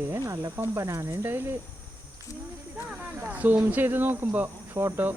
ഏ നല്ല കൊമ്പനാനുണ്ട് അതിൽ സൂം ചെയ്ത് നോക്കുമ്പോൾ ഫോട്ടോ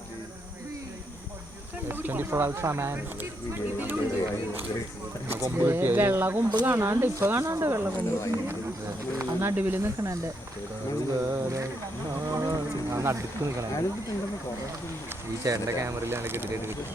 വെള്ള കൊമ്പ് കാണാണ്ട് ഇപ്പൊ കാണാണ്ട് വെള്ള കൊമ്പ്. ആ നടുവിൽ നിക്കണേ ഈ ചേട്ടന്റെ ക്യാമറയിൽ കിട്ടിയിട്ട് കിട്ടും.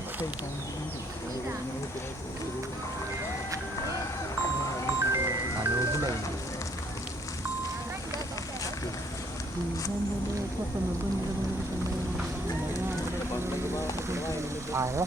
ആയോ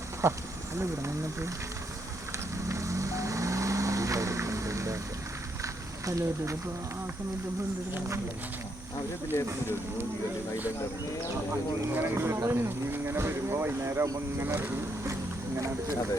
ഇവിടെ ഹലോ ഇതിപ്പോ ആ സമയത്ത് ഇങ്ങനെ വൈകുന്നേരം ആകുമ്പോ ഇങ്ങനെ ഇങ്ങനെ അതെ.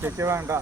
ചേച്ചി വേണ്ട